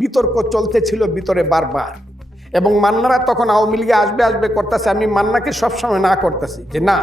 বিতর্ক চলতেছিল ভিতরে বারবার। এবং মান্নারা তখন আওয়ামী লীগে আসবে আসবে করতেছে আমি মান্নাকে সবসময় না করতেছি যে না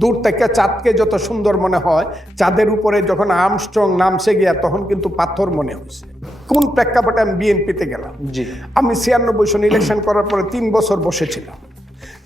দূর থেকে চাঁদকে যত সুন্দর মনে হয় চাঁদের উপরে যখন আমস্ট্রং নামছে গিয়া তখন কিন্তু পাথর মনে হয়েছে কোন প্রেক্ষাপটে আমি বিএনপিতে গেলাম? জি। আমি ছিয়ানব্বই সন ইলেকশন করার পরে তিন বছর বসেছিলাম।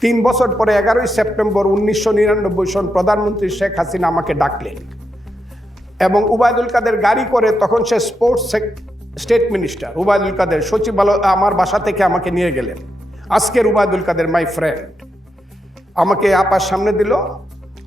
তিন বছর পরে এগারোই সেপ্টেম্বর উনিশশো নিরানব্বই সন প্রধানমন্ত্রী শেখ হাসিনা আমাকে ডাকলেন। এবং উবায়দুল কাদের গাড়ি করে তখন সে sports state minister Obaidul Quader, সচিবালয়, আমার বাসা থেকে আমাকে নিয়ে গেলেন। আজকের উবায়দুল কাদের মাই ফ্রেন্ড আমাকে আপার সামনে দিল।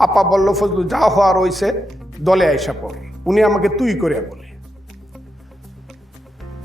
আপা বলল ফজলু যা হওয়ার হয়েছে দলে আইসা পড়ে। উনি আমাকে তুই করে বলে।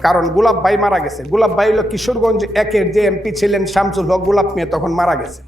কারণ গোলাপ ভাই মারা গেছে। গোলাপ ভাই হলো কিশোরগঞ্জ একের যে এমপি ছিলেন শামসুল হক গোলাপ মেয়ে, তখন মারা গেছে।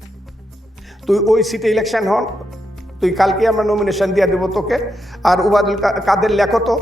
তুই ওই সিটে ইলেকশন হন, তুই কালকে আমরা নমিনেশন দিয়ে দেবো তোকে। আর উবাদুল কাদের লেখো তো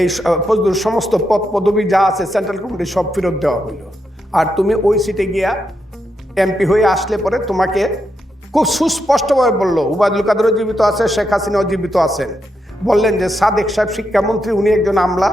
এই ফজলুর সমস্ত পদ পদবি যা আছে সেন্ট্রাল কমিটি সব ফেরত দেওয়া হইল। আর তুমি ওই সিটে গিয়া এমপি হয়ে আসলে পরে তোমাকে খুব সুস্পষ্টভাবে বলল উবাদুল কাদেরও জীবিত আছে, শেখ হাসিনাও জীবিত আছেন। বললেন যে, সাদেক সাহেব, শিক্ষামন্ত্রী, উনি একজন আমলা,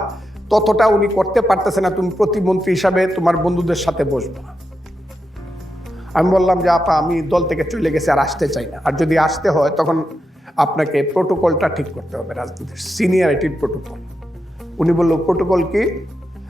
ততটা উনি করতে পারতেছে না, তুমি প্রতিমন্ত্রী হিসাবে তোমার বন্ধুদের সাথে বসবো আমি বললাম যে, আপা, আমি দল থেকে চলে গেছি, আর আসতে চাই না। আর যদি আসতে হয়, তখন আপনাকে প্রোটোকলটা ঠিক করতে হবে, রাজনীতির সিনিয়রিটির প্রোটোকল উনি বলল প্রোটোকল কি?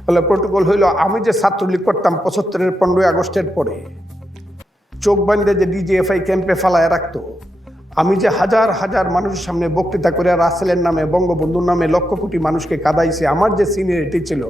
বলে প্রোটোকল হইল, আমি যে ছাত্রলীগ করতাম পঁচাত্তরের পনেরোই আগস্টের পরে, চোখ বান্ধে যে ডিজিএফআই ক্যাম্পে ফালায় রাখতো, আমি যে হাজার হাজার মানুষের সামনে বক্তৃতা করে রাসেলের নামে, বঙ্গবন্ধুর নামে লক্ষ কোটি মানুষকে কাদাইছে, আমার যে সিনিয়রিটি ছিল,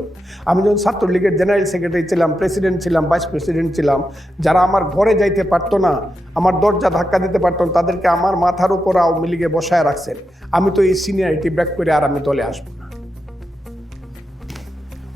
আমি যখন ছাত্রলীগের জেনারেল সেক্রেটারি ছিলাম, প্রেসিডেন্ট ছিলাম, ভাইস প্রেসিডেন্ট ছিলাম, যারা আমার ঘরে যাইতে পারতো না, আমার দরজা ধাক্কা দিতে পারতো তাদেরকে আমার মাথার উপর আওয়ামী লীগে বসায় রাখছেন, আমি তো এই সিনিয়রিটি ব্যাক করে আর আমি দলে আসব না।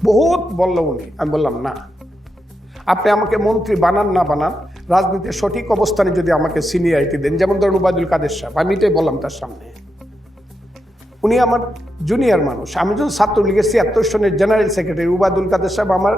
বহুত বলল উনি। আমি বললাম, না। আপনি আমাকে মন্ত্রী বানান, না বানান, রাজনীতির সঠিক অবস্থানে যদি আমাকে সিনিয়রিটি দেন, যেমন ধরুন উবায়দুল কাদের সাহেব, আমি এটাই বললাম তার সামনে। উনি আমার জুনিয়র মানুষ। আমি যখন ছাত্রলীগের ছিয়াত্তর সনের জেনারেল সেক্রেটারি উবায়দুল কাদের সাহেব আমার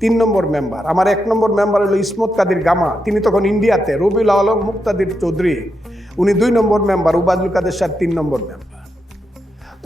তিন নম্বর মেম্বার আমার এক নম্বর মেম্বার হলো ইসমত কাদির গামা। তিনি তখন ইন্ডিয়াতে, রবিউল আলম মুক্তাদির চৌধুরী। উনি দুই নম্বর মেম্বার উবায়দুল কাদের সাহেব তিন নম্বর মেম্বার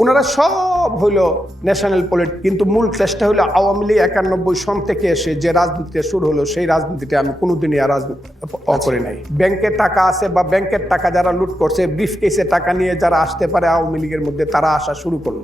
ওনারা সব হইল ন্যাশনাল পলিট কিন্তু মূল ক্লাসটা হলো আওয়ামী লীগ একানব্বই সন থেকে এসে যে রাজনীতিটা শুরু হলো সেই রাজনীতিটা আমি কোনোদিনই আর রাজনীতি করি নাই। ব্যাংকের টাকা আছে বা ব্যাংকের টাকা যারা লুট করছে ব্রিফ কেসে টাকা নিয়ে যারা আসতে পারে আওয়ামী লীগের মধ্যে তারা আসা শুরু করল।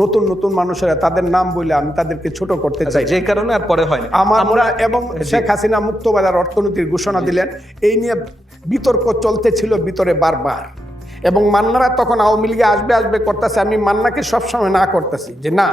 নতুন নতুন মানুষেরা তাদের নাম বলে আমি তাদেরকে ছোট করতে চাই। যে কারণে আর পরে হয় না আমরা এবং শেখ হাসিনা মুক্তবাজার অর্থনীতির ঘোষণা দিলেন এই নিয়ে বিতর্ক চলতেছিল ভিতরে বারবার। এবং মান্নারা তখন আওয়ামী লীগে আসবে আসবে করতেছে। আমি মান্নাকে সবসময় না করতেছি যে না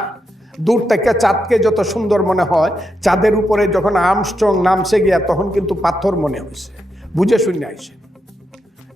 দূর থেকে চাঁদকে যত সুন্দর মনে হয় চাঁদের উপরে যখন আমস্ট্রং নামছে গিয়া তখন কিন্তু পাথর মনে হয়েছে। বুঝে শুনে আইসে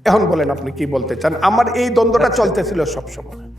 এখন বলেন আপনি কি বলতে চান? আমার এই দ্বন্দ্বটা চলতেছিল সবসময়।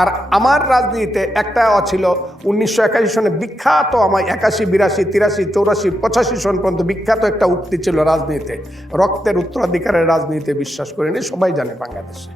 আর আমার রাজনীতিতে একটা ছিল উনিশশো একাশি সনে বিখ্যাত আমার একাশি, বিরাশি, তিরাশি, চৌরাশি, পঁচাশি সন পর্যন্ত বিখ্যাত একটা উক্তি ছিল রাজনীতিতে। রক্তের উত্তরাধিকারের রাজনীতিতে বিশ্বাস করেনি, সবাই জানে বাংলাদেশে,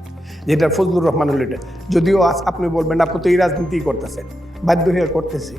যেটা ফজলুর রহমান লিডার যদিও আজ আপনি বলবেন, আপনি তো এই রাজনীতি করতেছেন, বাধ্য হয়ে করতেছি।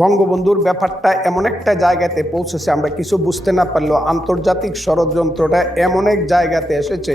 বঙ্গবন্ধুর ব্যাপারটা এমন একটা জায়গাতে পৌঁছেছে, আমরা কিছু বুঝতে না পারলেও আন্তর্জাতিক ষড়যন্ত্রটা এমন এক জায়গাতে এসেছে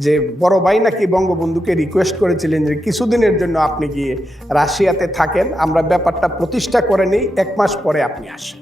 যে বড় ভাই নাকি বঙ্গবন্ধুকে রিকোয়েস্ট করেছিলেন যে কিছুদিনের জন্য আপনি গিয়ে রাশিয়াতে থাকেন? আমরা ব্যাপারটা প্রতিষ্ঠা করে নেই, এক মাস পরে আপনি আসেন।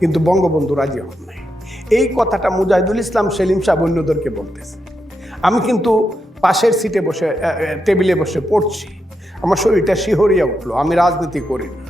কিন্তু বঙ্গবন্ধু রাজি হন নাই। এই কথাটা মুজাহিদুল ইসলাম সেলিম সাহেব অন্যদেরকে বলতেছে। আমি কিন্তু পাশের সিটে বসে টেবিলে বসে পড়ছি। আমার শরীরটা শিহরিয়া উঠল, আমি রাজনীতি করি না।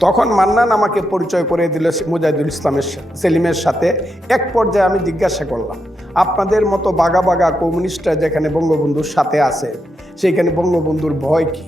তখন মান্নান আমাকে পরিচয় করে দিল মুজাহিদুল ইসলামের সেলিমের সাথে। এক পর্যায়ে আমি জিজ্ঞাসা করলাম আপনাদের মতো বাগা বাগা কমিউনিস্টরা যেখানে বঙ্গবন্ধুর সাথে আছে, সেইখানে বঙ্গবন্ধুর ভয় কি?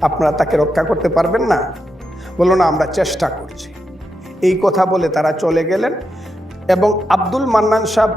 আপনারা তাকে রক্ষা করতে পারবেন না? বলল না আমরা চেষ্টা করছি। এই কথা বলে তারা চলে গেলেন এবং আব্দুল মান্নান সাহেব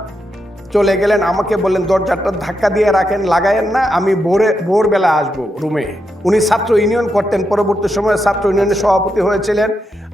চলে গেলেন। আমাকে বললেন, দরজাটা ধাক্কা দিয়ে রাখেন, লাগায়েন না, আমি ভোরে, ভোরবেলা আসব রুমে। উনি ছাত্র ইউনিয়ন করতেন। পরবর্তী সময়ে ছাত্র ইউনিয়নের সভাপতি হয়েছিলেন।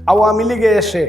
আওয়ামী লীগে এসে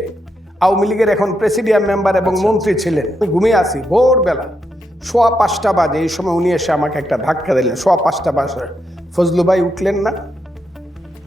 আওয়ামী লীগের এখন প্রেসিডিয়াম মেম্বার এবং মন্ত্রী ছিলেন। আমি ঘুমিয়ে আসি ভোরবেলা। সোয়া পাঁচটা বাজে এই সময় উনি এসে আমাকে একটা ধাক্কা দিলেন। সোয়া পাঁচটা বাজে। ফজলু ভাই উঠলেন না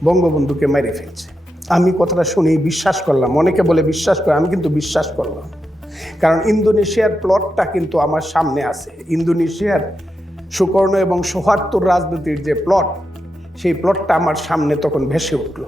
বঙ্গবন্ধুকে মেরে ফেলছে। আমি কথাটা শুনি বিশ্বাস করলাম। অনেকে বলে বিশ্বাস করে আমি কিন্তু বিশ্বাস করলাম। কারণ ইন্দোনেশিয়ার প্লটটা কিন্তু আমার সামনে আছে। ইন্দোনেশিয়ার সুকর্ণ এবং সৌহার্দ্যর রাজনীতির যে প্লট সেই প্লটটা আমার সামনে তখন ভেসে উঠল।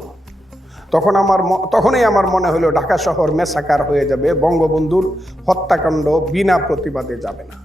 তখন আমার তখনই আমার মনে হলো ঢাকা শহর মেসাকার হয়ে যাবে, বঙ্গবন্ধুর হত্যাকাণ্ড বিনা প্রতিবাদে যাবে না,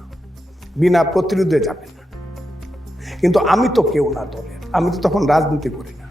বিনা প্রতিরোধে যাবে না। কিন্তু আমি তো কেউ না দলের, আমি তো তখন রাজনীতি করি না।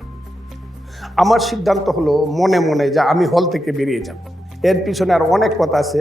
আমার সিদ্ধান্ত হলো মনে মনে যে আমি হল থেকে বেরিয়ে যাব। এর পিছনে আর অনেক কথা আছে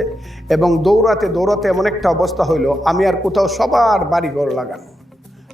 এবং দৌড়াতে দৌড়াতে এমন একটা অবস্থা হইল, আমি আর কোথাও সবার বাড়িঘর লাগানো,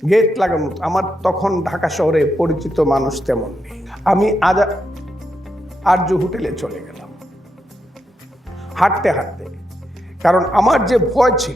গেট লাগানো, আমার তখন ঢাকা শহরে পরিচিত মানুষ তেমন নেই। আমি আজ আর্য হোটেলে চলে গেলাম। হাঁটতে হাঁটতে। কারণ আমার যে ভয় ছিল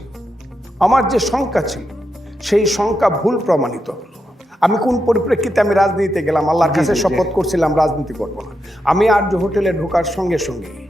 আমার যে শঙ্কা ছিল সেই শঙ্কা ভুল প্রমাণিত হলো। আমি কোন পরিপ্রেক্ষিতে আমি রাজনীতিতে গেলাম আল্লাহর কাছে শপথ করছিলাম রাজনীতি করব না। আমি আর্য হোটেলে ঢোকার সঙ্গে সঙ্গে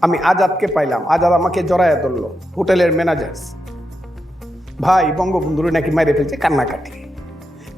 আমি আজাদকে পাইলাম। আজাদ আমাকে জড়াইয়া ধরলো হোটেলের ম্যানেজার। ভাই বঙ্গবন্ধুরে নাকি মাইরে ফেলছে কান্নাকাটি।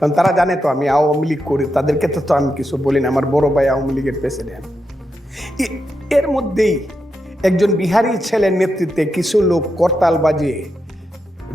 কারণ তারা জানে তো আমি আওয়ামী লীগ করি, তাদেরকে তো তো আমি কিছু বলি না, আমার বড় ভাই আওয়ামী লীগের প্রেসিডেন্ট এর মধ্যেই একজন বিহারি ছেলের নেতৃত্বে কিছু লোক করতাল বাজিয়ে,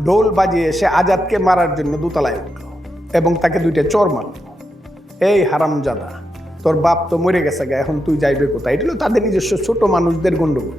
ঢোল বাজিয়ে সে আজাদকে মারার জন্য দোতলায় উঠল এবং তাকে দুইটা চর মারল। এই হারামজাদা, তোর বাপ তো মরে গেছে গা, এখন তুই যাইবে কোথায়? এটা হলো তাদের নিজস্ব ছোট মানুষদের গণ্ডগোল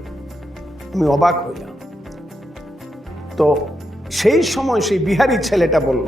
আমি অবাক হইলাম। তো সেই সময় সেই বিহারি ছেলেটা বলল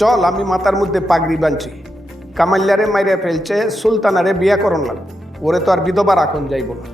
চল, আমি মাথার মধ্যে পাগড়ি বাঁধছি কামাল্যারে মাইরে ফেলছে, সুলতানারে বিয়া করণ লাগবে। ওরে তো আর বিধবা রাখন যাইব না।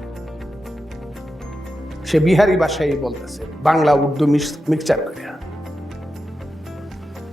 সে বিহারি ভাষায় বলতেছে, বাংলা, উর্দু মিক্সচার করে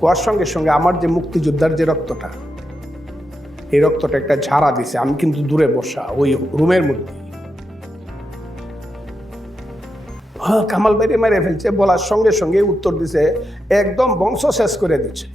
ওর সঙ্গে সঙ্গে আমার যে মুক্তিযোদ্ধার যে রক্তটা, এই রক্তটা একটা ঝাড়া দিছে, আমি কিন্তু দূরে বসা, ওই রুমের মধ্যে। হ্যাঁ কামাল বাইরে মেরে ফেলছে, বলার সঙ্গে সঙ্গে উত্তর দিছে, একদম বংশ শেষ করে দিচ্ছে।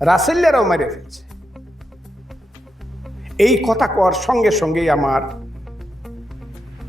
রাসেল্লারাও মেরে ফেলছে। এই কথা কর সঙ্গে সঙ্গেই আমার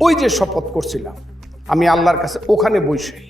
ওই যে শপথ করছিলাম, আমি আল্লাহর কাছে ওখানে বসে